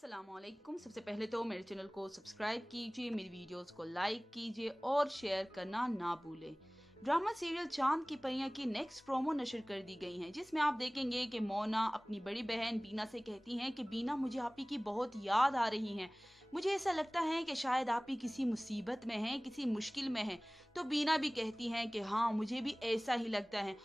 असलकुम सबसे पहले तो मेरे चैनल को सब्सक्राइब कीजिए, मेरी वीडियोस को लाइक कीजिए और शेयर करना ना भूलें। ड्रामा सीरियल चाँद की परियाँ की नेक्स्ट प्रोमो नशर कर दी गई है, जिसमें आप देखेंगे कि मोना अपनी बड़ी बहन बीना से कहती हैं कि, बीना, मुझे आप ही की बहुत याद आ रही हैं। मुझे ऐसा लगता है कि शायद आप ही किसी मुसीबत में हैं, किसी मुश्किल में हैं। तो बीना भी कहती हैं कि हाँ मुझे भी ऐसा ही लगता है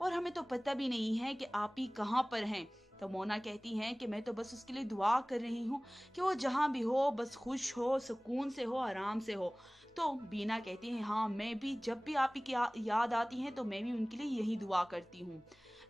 और हमें तो पता भी नहीं है कि आप ही कहाँ पर हैं। तो मोना कहती हैं कि मैं तो बस उसके लिए दुआ कर रही हूँ कि वो जहाँ भी हो, बस खुश हो, सुकून से हो, आराम से हो। तो बीना कहती हैं हाँ मैं भी, जब भी आप की याद आती हैं तो मैं भी उनके लिए यही दुआ करती हूँ।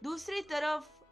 दूसरी तरफ़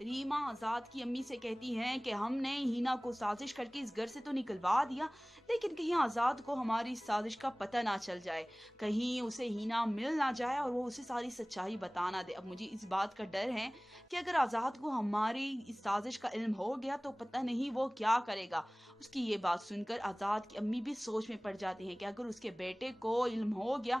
रीमा आज़ाद की अम्मी से कहती हैं कि हमने हीना को साजिश करके इस घर से तो निकलवा दिया, लेकिन कहीं आज़ाद को हमारी साजिश का पता ना चल जाए। कहीं उसे हीना मिल ना जाए और वो उसे सारी सच्चाई बता ना दे। अब मुझे इस बात का डर है कि अगर आज़ाद को हमारी इस साजिश का इल्म हो गया तो पता नहीं वो क्या करेगा। उसकी ये बात सुनकर आज़ाद की अम्मी भी सोच में पड़ जाती हैं कि अगर उसके बेटे को इल्म हो गया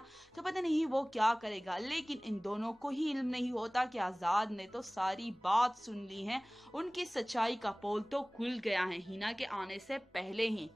तो पता नहीं वो क्या करेगा। लेकिन इन दोनों को ही इल्म नहीं होता कि आज़ाद ने तो सारी बात सुन ली है। उनकी सच्चाई का पोल तो खुल गया है हिना के आने से पहले ही।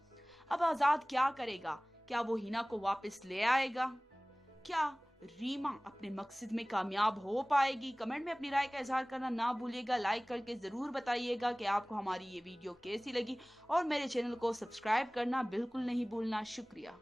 अब आज़ाद क्या करेगा? क्या वो हिना को वापस ले आएगा? क्या रीमा अपने मकसद में कामयाब हो पाएगी? कमेंट में अपनी राय का इजहार करना ना भूलिएगा। लाइक करके ज़रूर बताइएगा कि आपको हमारी ये वीडियो कैसी लगी। और मेरे चैनल को सब्सक्राइब करना बिल्कुल नहीं भूलना। शुक्रिया।